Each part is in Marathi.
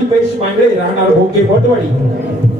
राहणार भोके भटवाडी.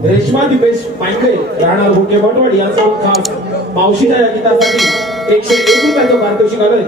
रेश्मा दिपेश मायके राहणार भोके भटवाडी यांचं खास मावशीच्या या गीतासाठी एकशे एक रुपयाचं पारितोषिक आलंय.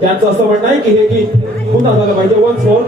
त्यांचं असं म्हणणं आहे की हे गीत पुन्हा झालं पाहिजे वन्स मोर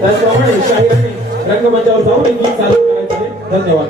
त्याचप्रमाणे शाहिराने रंगमंचावर जाऊन एक गीत चालू करायचं आहे. धन्यवाद.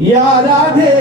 या राधे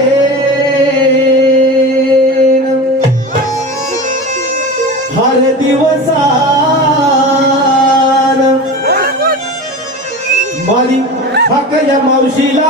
या मावशीला.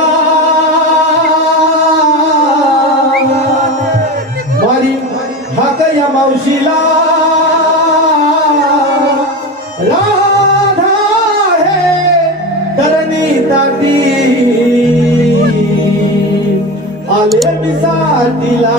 मारी हक या मावशीला. राधा हे करणी ताटी आले मिसाटीला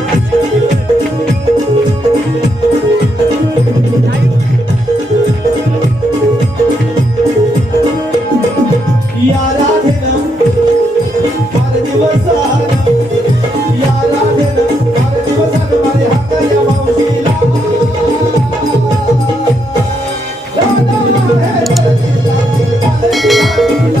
आले